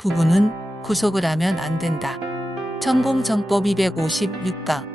부부는 구속을 하면 안 된다. 천공정법 256강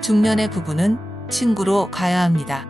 중년의 부부는 친구로 가야 합니다.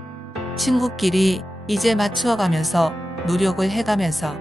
친구끼리 이제 맞추어가면서 노력을 해가면서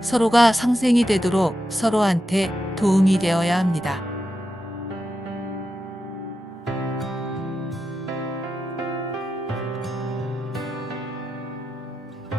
서로가 상생이 되도록 서로한테 도움이 되어야 합니다.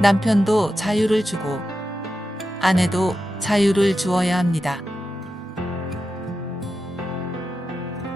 남편도 자유를 주고 아내도 자유를 주어야 합니다.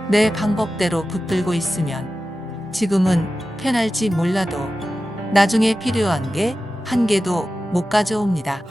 내 방법대로 붙들고 있으면 지금은 편할지 몰라도 나중에 필요한 게 한 개도 못 가져옵니다.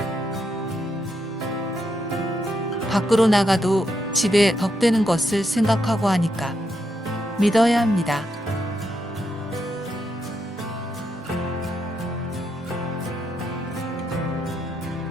밖으로 나가도 집에 덕되는 것을 생각하고 하니까 믿어야 합니다.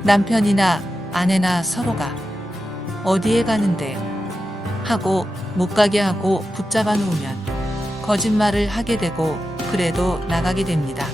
남편이나 아내나 서로가 어디에 가는데 하고 못 가게 하고 붙잡아 놓으면 거짓말을 하게 되고 그래도 나가게 됩니다.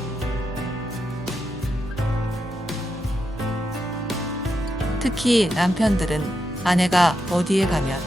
특히 남편들은 아내가 어디에 가면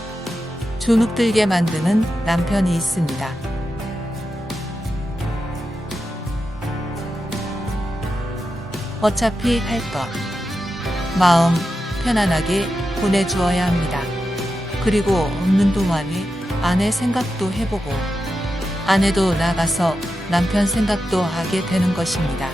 주눅들게 만드는 남편이 있습니다. 어차피 할 것. 마음 편안하게 보내주어야 합니다. 그리고 없는 동안에 아내 생각도 해보고 아내도 나가서 남편 생각도 하게 되는 것입니다.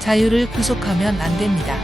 자유를 구속하면 안 됩니다.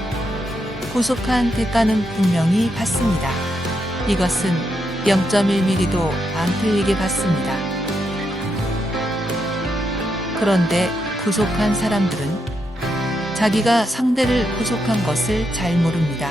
구속한 대가는 분명히 받습니다. 이것은 0.1mm도 안 틀리게 받습니다. 그런데 구속한 사람들은 자기가 상대를 구속한 것을 잘 모릅니다.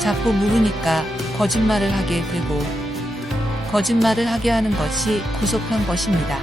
자꾸 물으니까 거짓말을 하게 되고 거짓말을 하게 하는 것이 구속한 것입니다.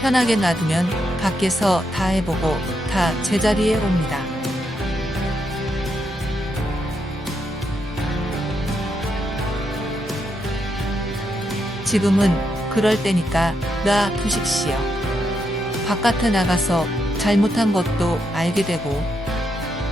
편하게 놔두면 밖에서 다 해보고 다 제자리에 옵니다. 지금은 그럴 때니까 놔두십시오. 바깥에 나가서 잘못한 것도 알게 되고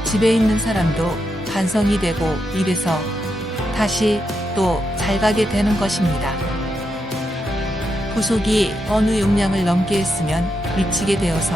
집에 있는 사람도 반성이 되고 이래서 다시 또 잘 가게 되는 것입니다. 구속이 어느 용량을 넘게 했으면 미치게 되어서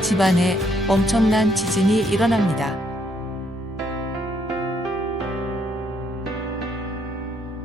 집안에 엄청난 지진이 일어납니다.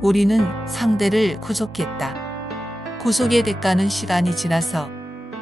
우리는 상대를 구속했다. 구속의 대가는 시간이 지나서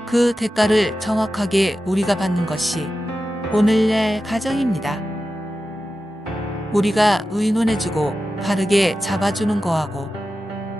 그 대가를 정확하게 우리가 받는 것이 오늘날 가정입니다. 우리가 의논해주고 바르게 잡아주는 거하고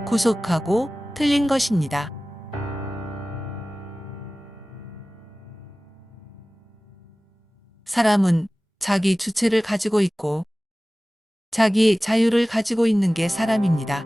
구속하고 틀린 것입니다. 사람은 자기 주체를 가지고 있고 자기 자유를 가지고 있는 게 사람입니다.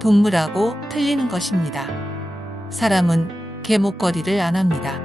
동물하고 틀리는 것입니다. 사람은 개목걸이를 안 합니다.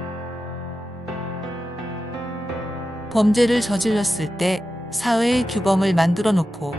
범죄를 저질렀을 때 사회의 규범을 만들어 놓고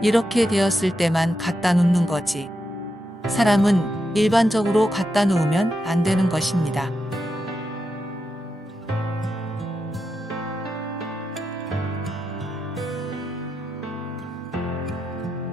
이렇게 되었을 때만 갖다 놓는 거지. 사람은 일반적으로 갖다 놓으면 안 되는 것입니다.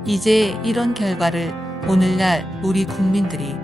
이제 이런 결과를 오늘날 우리 국민들이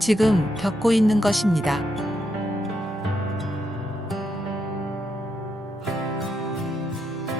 지금 겪고 있는 것입니다.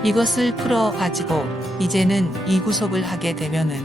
이것을 풀어 가지고 이제는 이 구속을 하게 되면은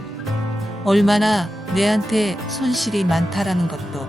얼마나 내한테 손실이 많다라는 것도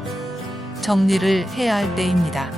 정리를 해야 할 때입니다.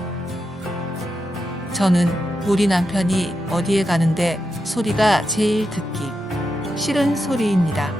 저는 우리 남편이 어디에 가는데 소리가 제일 듣기 싫은 소리입니다.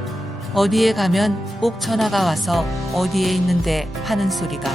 어디에 가면 꼭 전화가 와서 어디에 있는데 하는 소리가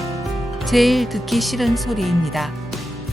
제일 듣기 싫은 소리입니다.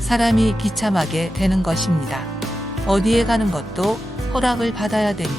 사람이 비참하게 되는 것입니다. 어디에 가는 것도 허락을 받아야 되니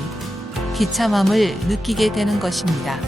비참함을 느끼게 되는 것입니다.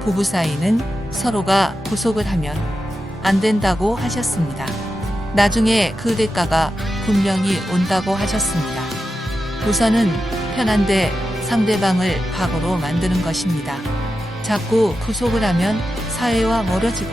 부부 사이는 서로가 구속을 하면 안 된다고 하셨습니다. 나중에 그 대가가 분명히 온다고 하셨습니다. 우선은 편한데 상대방을 과거로 만드는 것입니다. 자꾸 구속을 하면 사회와 멀어지고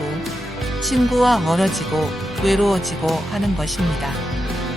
친구와 멀어지고 외로워지고 하는 것입니다.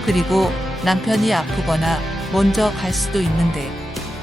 그리고 남편이 아프거나 먼저 갈 수도 있는데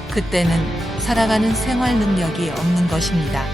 그때는 살아가는 생활 능력이 없는 것입니다.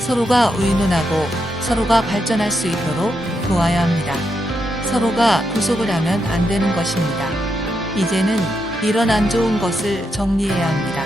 서로가 의논하고 서로가 발전할 수 있도록 도와야 합니다. 서로가 구속을 하면 안 되는 것입니다. 이제는 이런 안 좋은 것을 정리해야 합니다.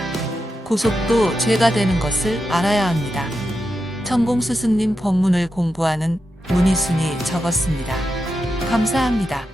구속도 죄가 되는 것을 알아야 합니다. 천공 스승님 법문을 공부하는 문희순이 적었습니다. 감사합니다.